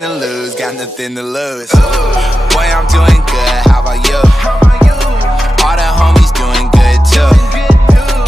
to lose, got nothing to lose. Boy, I'm doing good, how about you? All the homies doing good too.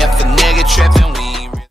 If a nigga tripping, we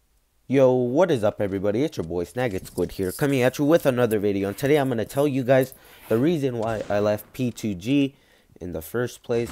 Yo, what is up everybody? It's your boy Snagit Squid here, coming at you with another video. And today I'm going to tell you guys the reason why I left P2G in the first place.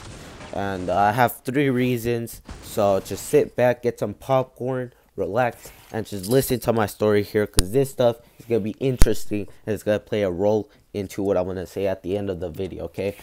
And I have three reasons. So just sit back, get some popcorn, relax, and just listen to my story here. Because this stuff going to be interesting. And it's going to play a role into what I'm going to say at the end of the video, okay?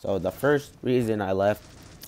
So the first reason I left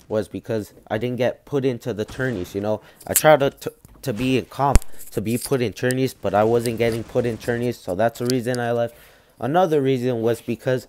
was because I didn't get put into the tourneys, you know. I tried to, to, to be in comp, to be put in tourneys, but I wasn't getting put in tourneys, so that's the reason I left. Another reason was because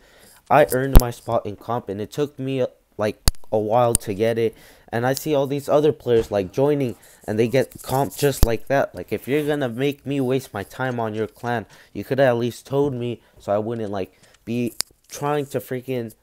I earned my spot in comp, and it took me like a while to get it. And I see all these other players like joining, and they get comp just like that. Like if you're gonna make me waste my time on your clan, you could at least told me so I wouldn't like be trying to freaking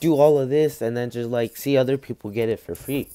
do all of this and then just like see other people get it for free.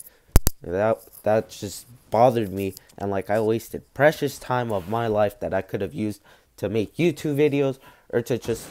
That that just bothered me and like I wasted precious time of my life that I could have used to make YouTube videos or to just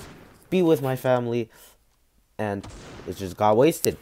be with my family and it just got wasted.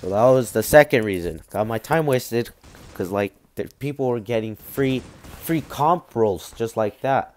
So that was the second reason. Got my time wasted cuz like the people were getting free free comp roles just like that.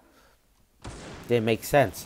Didn't make sense.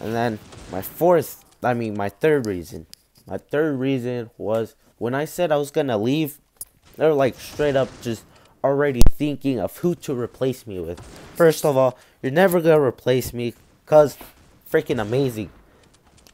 And then my fourth, I mean my third reason. My third reason was when I said I was gonna leave, they were like straight up just already thinking of who to replace me with. First of all, you're never gonna replace me cause freaking amazing.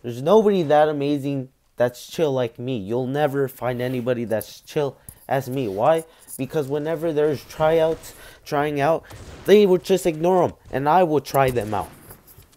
There's nobody that amazing that's chill like me. You'll never find anybody that's chill as me. Why? Because whenever there's tryouts, trying out, they would just ignore them, and I would try them out.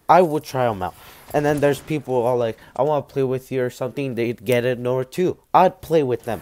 I would try them out. And then there's people all like, I want to play with you or something. They'd get ignored too. I'd play with them.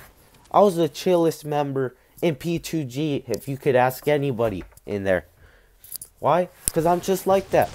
I was the chillest member in P2G if you could ask anybody in there. Why? Because I'm just like that.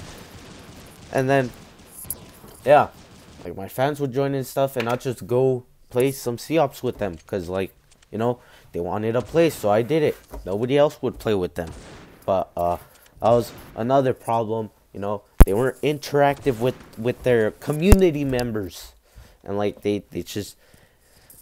And then, yeah, like my fans would join and stuff, and I'd just go play some C-Ops with them. Because, like, you know, they wanted to play, so I did it. Nobody else would play with them. But, uh, that was another problem, you know they weren't interactive with with their community members and like they they just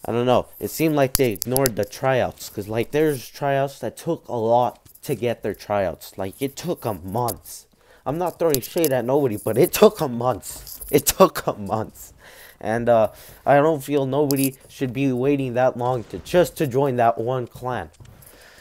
i don't know it seemed like they ignored the tryouts because like there's tryouts that took a lot to get their tryouts like it took them months i'm not throwing shade at nobody but it took them months it took months and uh i don't feel nobody should be waiting that long to just to join that one clan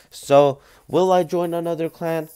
so will i join another clan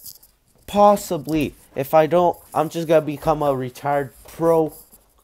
possibly if I don't, I'm just gonna become a retired pro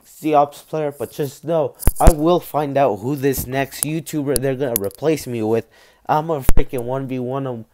C-Ops player. But just know, I will find out who this next YouTuber they're gonna replace me with. I'm gonna freaking one v one them.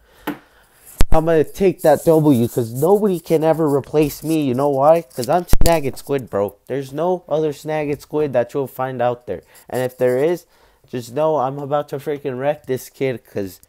I'm gonna take that W because nobody can ever replace me. You know why? Because I'm Snagit Squid, bro. There's no other Snagit Squid that you'll find out there. And if there is, just know I'm about to freaking wreck this kid. Because,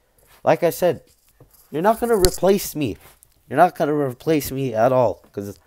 like I said, you're not gonna replace me. You're not gonna replace me at all because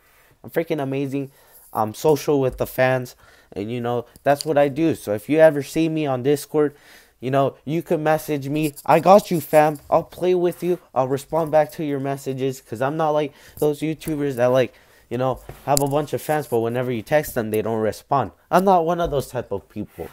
I'm freaking amazing. I'm social with the fans, and you know that's what I do. So if you ever see me on Discord, you know you can message me. I got you, fam. I'll play with you. I'll respond back to your messages because I'm not like those YouTubers that like you know have a bunch of fans, but whenever you text them, they don't respond. I'm not one of those type of people.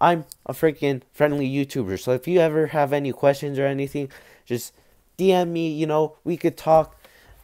I'm a freaking friendly YouTuber. So if you ever have any questions or anything, just DM me. You know we could talk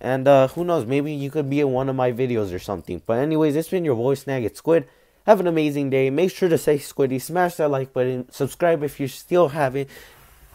and uh, who knows, maybe you could be in one of my videos or something. But anyways, it's been your boy Snagit Squid. Have an amazing day. Make sure to say Squiddy. Smash that like button. Subscribe if you still haven't.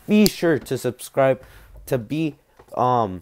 Be sure to subscribe to be um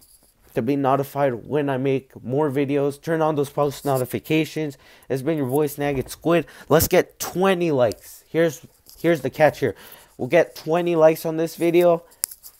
to be notified when I make more videos. Turn on those post notifications. It's been your boy Snagit Squid. Let's get 20 likes. Here's here's the catch here. We'll get 20 likes on this video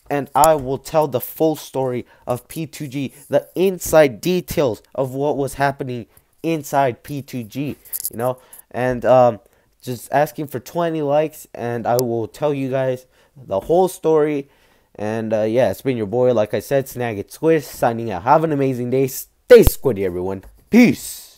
and I will tell the full story of P2G, the inside details of what was happening inside P2G, you know, and um, just asking for 20 likes, and I will tell you guys the whole story. And uh, yeah, it's been your boy, like I said, Snag Snagit Squid, signing out. Have an amazing day. Stay squiddy, everyone. Peace.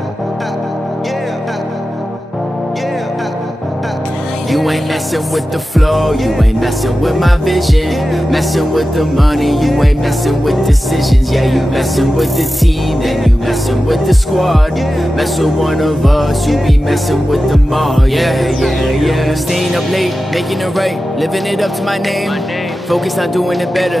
Messing with the flow, you ain't messing with my vision. Messing with the money, you ain't messing with decisions. Yeah, you messing with the team, then you messing with the squad. Mess with one of us, you be messing with them all. Yeah, yeah, yeah. Staying up late, making it right, living it up to my name. Focus on doing it better.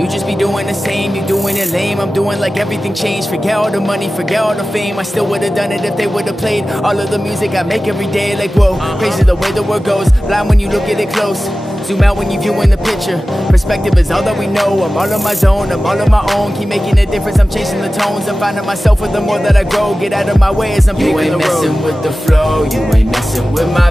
You just be doing the same, you doing it lame. I'm doing like everything changed. Forget all the money, forget all the fame. I still would've done it if they would've played all of the music I make every day. Like whoa, crazy the way the world goes. Blind when you look at it close. Zoom out when you viewing the picture. Perspective is all that we know. I'm all on my zone, I'm all on my own. Keep making a difference, I'm chasing the tones. I'm finding myself with the more that I grow. Get out of my way as I'm You ain't the road. messing with the flow, you ain't messing with my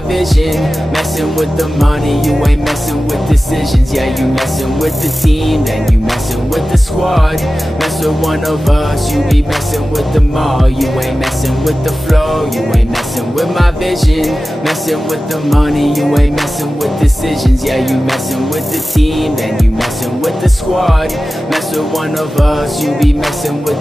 vision. Messing with the money, you ain't messing with decisions. Yeah, you messing with the team, then you messing with the squad. Mess with one of us, you be messing with them all. You ain't messing with the flow, you ain't messing with my vision. Messing with the money, you ain't messing with decisions. Yeah, you messing with the team, then you messing with the squad. Mess with one of us, you be messing with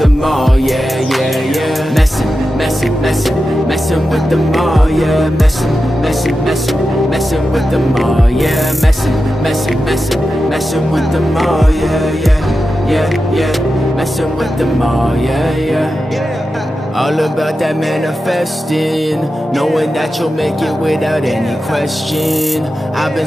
them all. Yeah, yeah, yeah. Messing, messing, messing, messing with them all. Yeah, messing, messing, messing, messing with them all. Yeah, messing, messing, messing, messing with them all. Yeah, yeah, yeah, yeah. Messing with them all. Yeah, yeah. All about that manifesting, knowing that you'll make it without any question. I've been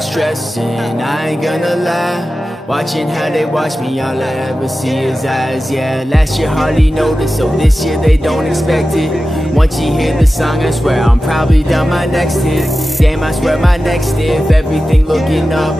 stressing, I ain't gonna lie. Watching how they watch me, all I ever see is eyes. Yeah, last year hardly noticed, so this year they don't expect it. Once you hear the song, I swear I'm probably done my next hit. Damn, I swear my next if everything looking up.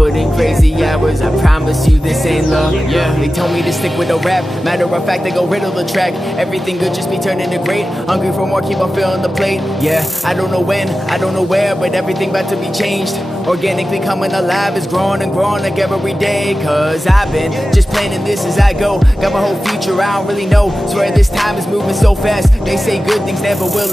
Putting crazy hours, I promise you this ain't love Yeah, they told me to stick with the rap. Matter of fact, they go riddle the track. Everything good just be turning to great. Hungry for more, keep on filling the plate. Yeah, I don't know when, I don't know where, but everything about to be changed. Organically coming alive is growing and growing like every day. Cause I've been just planning this as I go. Got my whole future, I don't really know. Swear this time is moving so fast. They say good things never will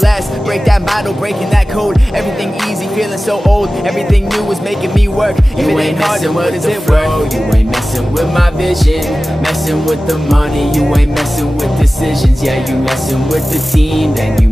last. Break that model, breaking that code. Everything easy, feeling so old. Everything new is making me work. If You it ain't ain't hard, then messing with the flow, you ain't messing with my vision. Messing with the money, you ain't messing with decisions. Yeah, you messing with the team, then you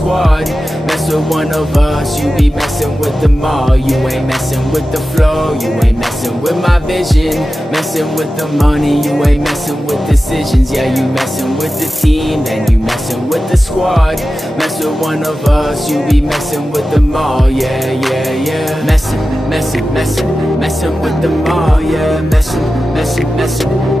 squad. Mess with one of us, you be messing with them all. You ain't messing with the flow, you ain't messing with my vision. Messing with the money, you ain't messing with decisions. Yeah, you messing with the team, then you messing with the squad. Mess with one of us, you be messing with them all. Yeah, yeah, yeah. Messing, messing, messing, messing with them all. Yeah, messing, messing, messing,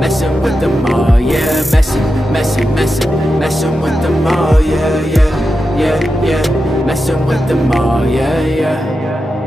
messing with them all. Yeah, messing, messing, messing, messing with them all. Yeah, yeah, yeah, yeah. Messing with them all. Yeah, yeah.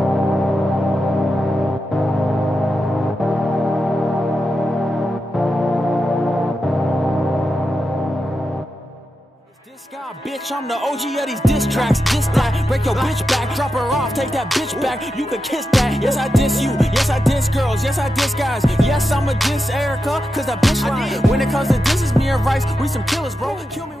This guy, bitch, I'm the OG of these diss tracks. Diss that, break your bitch back, drop her off, take that bitch back. You could kiss that. Yes, I diss you. Yes, I diss girls. Yes, I diss guys. Yes, I'm a diss Erica, cause that bitch line. When it comes to disses, me and Rice, we some killers, bro. Kill me.